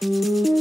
Mm-hmm.